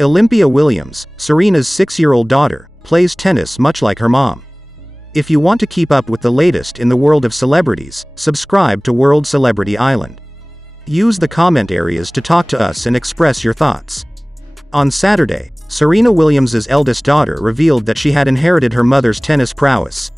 Olympia Williams, Serena's six-year-old daughter, plays tennis much like her mom. If you want to keep up with the latest in the world of celebrities, subscribe to World Celebrity Island. Use the comment areas to talk to us and express your thoughts. On Saturday, Serena Williams' eldest daughter revealed that she had inherited her mother's tennis prowess.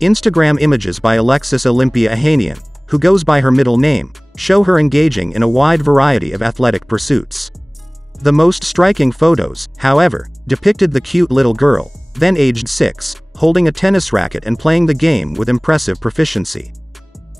Instagram images by Alexis Olympia Ohanian, who goes by her middle name, show her engaging in a wide variety of athletic pursuits. The most striking photos, however, depicted the cute little girl, then aged 6, holding a tennis racket and playing the game with impressive proficiency.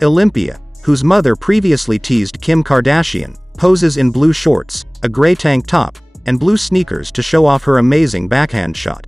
Olympia, whose mother previously teased Kim Kardashian, poses in blue shorts, a gray tank top, and blue sneakers to show off her amazing backhand shot.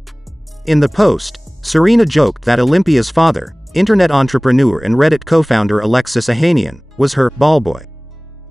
In the post, Serena joked that Olympia's father, internet entrepreneur and Reddit co-founder Alexis Ohanian, was her ball boy.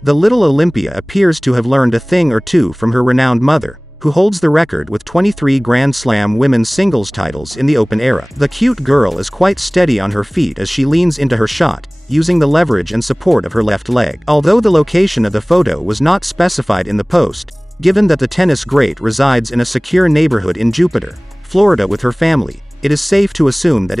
The little Olympia appears to have learned a thing or two from her renowned mother, who holds the record with 23 Grand Slam women's singles titles in the Open era. The cute girl is quite steady on her feet as she leans into her shot, using the leverage and support of her left leg. Although the location of the photo was not specified in the post, given that the tennis great resides in a secure neighborhood in Jupiter, Florida with her family, it is safe to assume that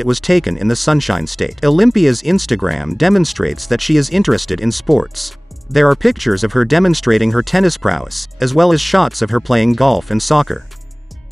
it was taken in the Sunshine State. Olympia's Instagram demonstrates that she is interested in sports. There are pictures of her demonstrating her tennis prowess, as well as shots of her playing golf and soccer.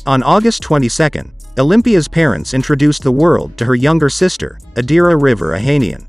On August 22, Olympia's parents introduced the world to her younger sister, Adira River Ohanian.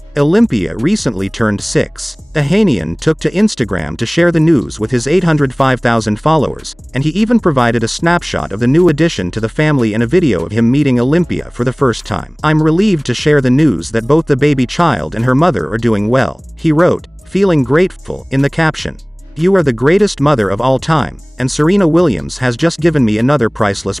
Olympia recently turned 6. Ohanian took to Instagram to share the news with his 805,000 followers, and he even provided a snapshot of the new addition to the family in a video of him meeting Olympia for the first time. I'm relieved to share the news that both the baby child and her mother are doing well, he wrote, feeling grateful in the caption. You are the greatest mother of all time, and Serena Williams has just given me another priceless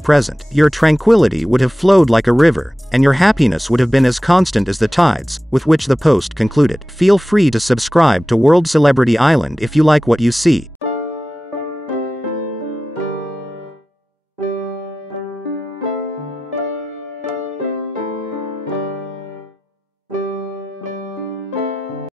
present. Your tranquility would have flowed like a river, and your happiness would have been as constant as the tides, with which the post concluded. Feel free to subscribe to World Celebrity Island if you like what you see.